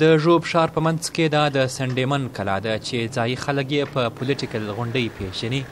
د ژوب ښار په منځ کې دا د سنډیمن کلا ده چې ځایي خلک یې په پولیټیکل غونډۍ پیژني.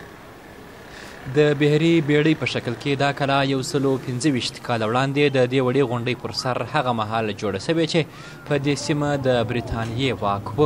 د بحري بیړۍ په شکل کې دا کلا یو سلو پنځه ویشت کاله وړاندې د دې وړې غونډۍ پر سر هغه مهال جوړه شوې چې په دې سیمه د بریتانیې واک و.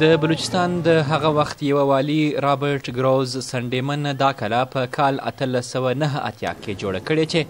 د بلوچستان د هغه وخت یوه والي رابرټ ګروز سنډیمن دا کلا په کال اتلس سوه نهه اتیا کې جوړه کړې چې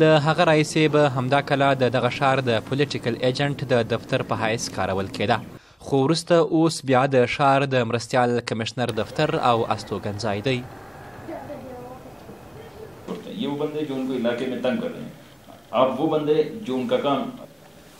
له هغه راهیسې به همدا کلا د دغه ښار د پولیټیکل ایجنټ د دفتر په حیث کارول کېده، خو وروسته اوس بیا د ښار د مرستیال کمېشنر دفتر او استوګنځای دی.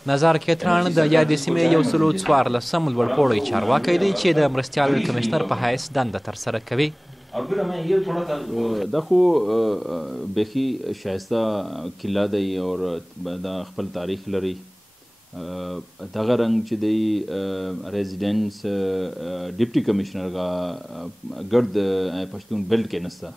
نزار کیتران د یادې سیمې یو سلو څوارلس م لوړپوړی چارواکی دی چې د مرستیال کمشنر په حیث دنده ترسره کوي. دا خو بیخی شایسته کلا دی او دا خپل تاریخ لری دغه رنګ چی دی ریزیډنس ډیپټی کمشنر غا ګړد پشتون بیلټ کینسته.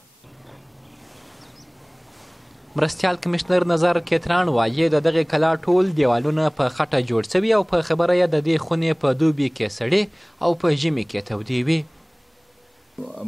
مرستیال کمشنر نظر کیتران وایې د دغې کلا ټول دیوالونه په خټه جوړ سوي او په خبره یې د دې خونې په دوبي کې سړې او په ژمي کې تودې وي.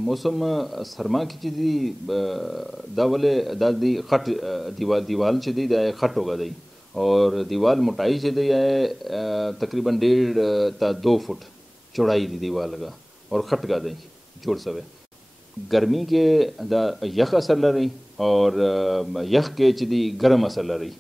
موسم سرما کې چې دی دا ولې دا دی خټ دیوال دیوال چې دی دا یې خټ وګه دی او دیوال موټای چې دی یې تقریبا ډېر تا دو فوټ چوړای دی دیوال ګه اور خټ ګا دی جوړ سوی. ګرمی کې دا یخ اثر لری اور یخ کې چې دی ګرم اثر لری.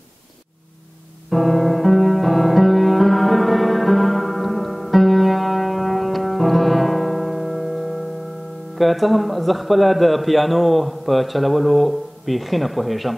که څه هم زه خپله د پیانو په چلولو بیخی نه پوهیږم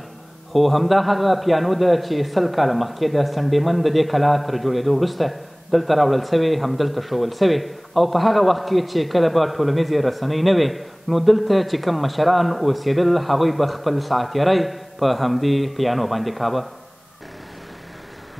خو همدا هغه پیانو ده چې سل کاله مخکې د سنډیمن د دې کلا تر جوړیدو وروسته دلته راوړل شوې، همدلته ښوول شوې او په هغه وخت کې چې کله به ټولنیزې رسنۍ نه وې، نو دلته چې کوم مشران اوسېدل، هغوی به خپل ساعت تېری په همدې پیانو باندې کاوه.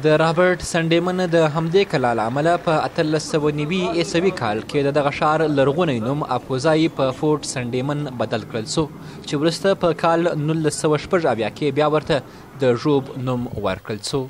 د رابرټ سنډیمن د همدې کلا له امله په اتلس سوه نوي عیسوي کال کې د دغه ښار لرغونی نوم اپوزای په فورټ سنډیمن بدل کړل شو، چې وروسته په کال نولس سوه شپږ اویا کې بیا ورته د ژوب نوم ورکړل شو.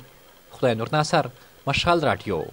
خدای نور ناصر مشال راډیو،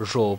ږوب.